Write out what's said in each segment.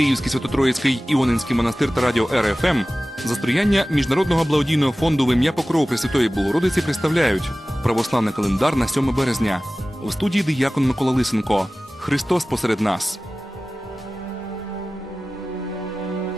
Київський Святотроїцький Іонинський монастир та радіо РФМ за сприяння Міжнародного благодійного фонду в ім'я Покров Пресвятої Богородиці представляють православний календар на 7 березня. В студії диякон Микола Лисенко. Христос посеред нас.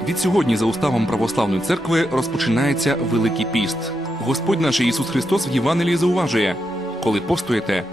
Від сьогодні за уставом православної церкви розпочинається Великий піст. Господь наш Ісус Христос в Євангелії зауважує: коли постуєте,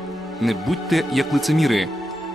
не будьте як лицеміри,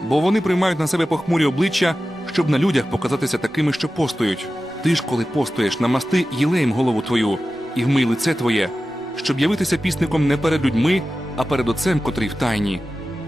бо вони приймають на себе похмурі обличчя, щоб на людях показатися такими, що постують. Ти ж, коли постуєш, намасти єлеєм голову твою і вмий лице твоє, щоб явитися пісником не перед людьми, а перед Отцем, котрий в тайні.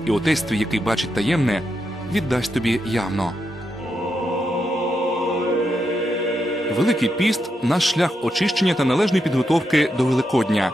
І отець твій, який бачить таємне, віддасть тобі явно. Великий піст наш шлях очищення та належної підготовки до Великодня.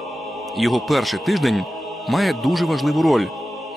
Його перший тиждень має дуже важливу роль.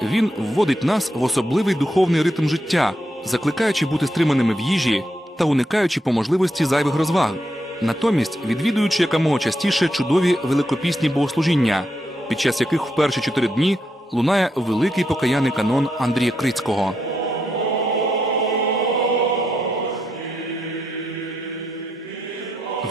Він вводить нас в особливий духовний ритм життя, закликаючи бути стриманими в їжі та уникаючи по можливості зайвих розваг, натомість відвідуючи якомога частіше чудові великопісні богослужіння, під час яких в перші чотири дні лунає великий покаяний канон Андрія Крицького.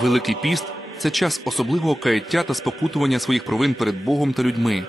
Великий піст це час особливого каяття та спокутування своїх провин перед Богом та людьми.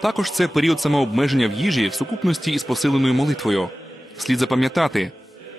Також це період самообмеження в їжі в сукупності із посиленою молитвою. Слід запам'ятати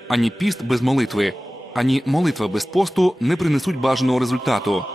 ані піст без молитви, ані молитва без посту не принесуть бажаного результату.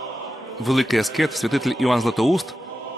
Великий аскет, святитель Іоанн Златоуст,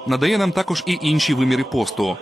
надає нам також і інші виміри посту.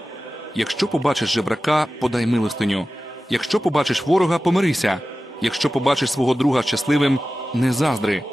Якщо побачиш жебрака, подай милостиню. Якщо побачиш ворога, помирися. Якщо побачиш свого друга щасливим, не заздри.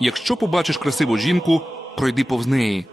Якщо побачиш красиву жінку, пройди повз неї.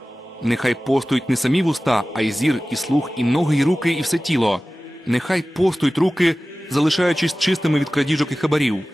Нехай постують не самі вуста, а й зір, і слух, і ноги, і руки, і все тіло. Нехай постують руки, залишаючись чистими від крадіжок і хабарів.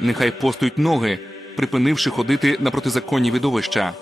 Нехай постують ноги, припинивши ходити на протизаконні видовища.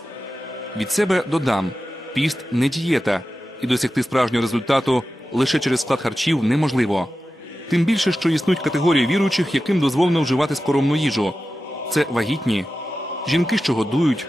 Від себе додам: піст не дієта, і досягти справжнього результату лише через склад харчів неможливо. Тим більше, що існують категорії віруючих, яким дозволено вживати скоромну їжу. Це вагітні, жінки, що годують,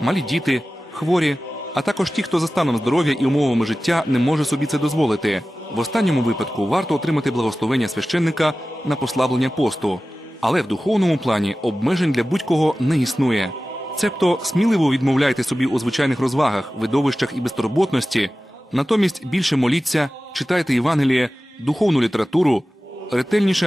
малі діти, хворі, а також ті, хто за станом здоров'я і умовами життя не може собі це дозволити. В останньому випадку варто отримати благословення священника на послаблення посту, але в духовному плані обмежень для будь-кого не існує. Цебто сміливо відмовляйте собі у звичайних розвагах, видовищах і безтурботності, натомість більше моліться, читайте Євангеліє, духовну літературу, ретельніше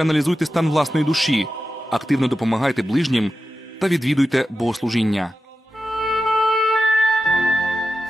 аналізуйте стан власної душі, активно допомагайте ближнім та відвідуйте богослужіння.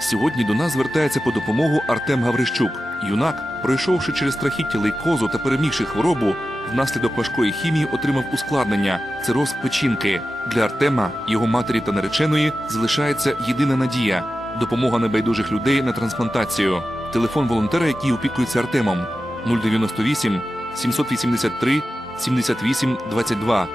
Сьогодні до нас звертається по допомогу Артем Гаврищук. Юнак, пройшовши через страхіття лейкозу та перемігши хворобу, внаслідок важкої хімії отримав ускладнення цироз печінки. Для Артема, його матері та нареченої залишається єдина надія допомога небайдужих людей на трансплантацію. Телефон волонтера, який опікується Артемом 098 783 78 22.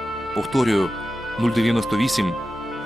Повторюю 098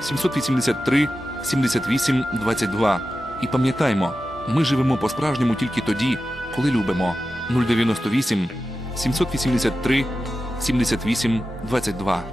783 78 22. І пам'ятаймо, ми живемо по-справжньому тільки тоді, коли любимо. 098 783 78 22.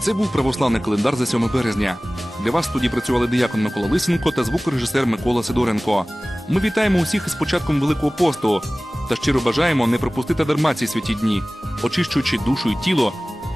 Це був православний календар за 7 березня. Для вас студії працювали диякон Микола Лисенко та звукорежисер Микола Сидоренко. Ми вітаємо усіх із початком Великого посту та щиро бажаємо не пропустити дарма ці святі дні, очищуючи душу і тіло,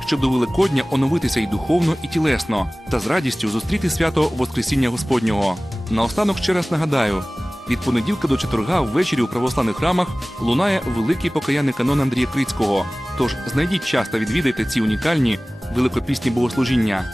щоб до Великодня оновитися і духовно, і тілесно, та з радістю зустріти свято Воскресіння Господнього. Наостанок ще раз нагадаю: від понеділка до четверга ввечері у православних храмах лунає великий покаяний канон Андрія Крицького. Тож знайдіть час та відвідайте ці унікальні великопісні богослужіння.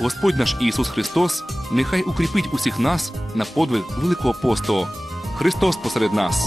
Господь наш Ісус Христос нехай укріпить усіх нас на подвиг Великого посту. Христос посеред нас.